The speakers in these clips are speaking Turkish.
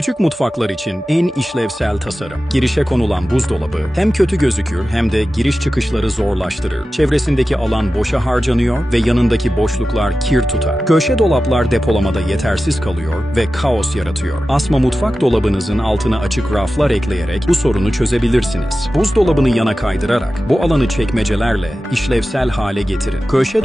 Küçük mutfaklar için en işlevsel tasarım. Girişe konulan buzdolabı hem kötü gözükür hem de giriş çıkışları zorlaştırır. Çevresindeki alan boşa harcanıyor ve yanındaki boşluklar kir tutar. Köşe dolaplar depolamada yetersiz kalıyor ve kaos yaratıyor. Asma mutfak dolabınızın altına açık raflar ekleyerek bu sorunu çözebilirsiniz. Buzdolabını yana kaydırarak bu alanı çekmecelerle işlevsel hale getirin. Köşe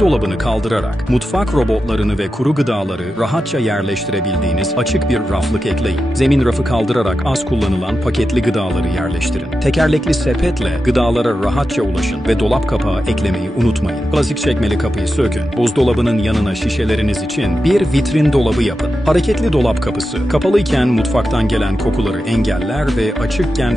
dolabını kaldırarak mutfak robotlarını ve kuru gıdaları rahatça yerleştirebildiğiniz açık bir raflık ekleyin. Zemin rafı kaldırarak az kullanılan paketli gıdaları yerleştirin. Tekerlekli sepetle gıdalara rahatça ulaşın ve dolap kapağı eklemeyi unutmayın. Klasik çekmeli kapıyı sökün. Buzdolabının yanına şişeleriniz için bir vitrin dolabı yapın. Hareketli dolap kapısı kapalıyken mutfaktan gelen kokuları engeller ve açıkken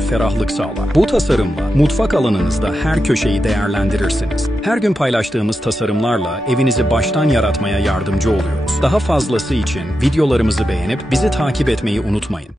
ferahlık sağlar. Bu tasarımla mutfak alanınızda her köşeyi değerlendirirsiniz. Her gün paylaştığımız tasarımlarla evinizi baştan yaratmaya yardımcı oluyoruz. Daha fazlası için videolarımızı beğenip bizi takip etmeyi unutmayın. coin